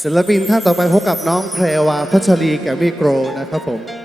ศิลปินท่านต่อไปพบกับน้องแพรวาพัชรีแกมิโกรนะครับผม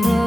night.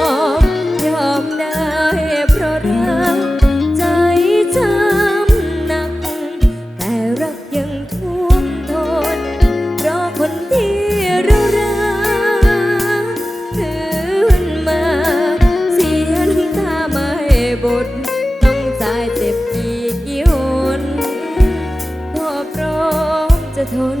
ทน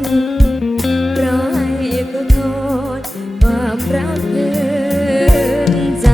รอให้กูโทษความรักเกินใจ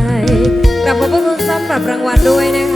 กลับขอบพระคุณสำหรับรางวัลด้วยนะคะ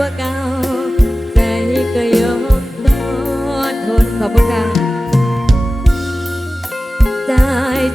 ว่าเก่าใจก็ยกนอทนขอบคุณค่ะใจ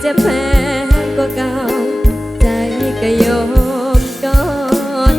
จะแพ้กว่าเก่าใจก็ยอมก็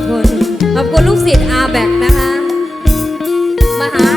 ทนขอบคุณลูกศิษย์อาแบกนะคะมหา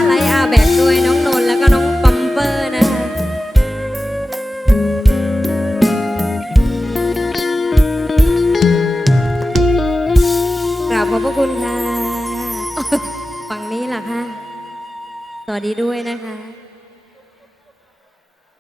ดีด้วยนะคะ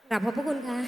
กลับขอบพระคุณค่ะ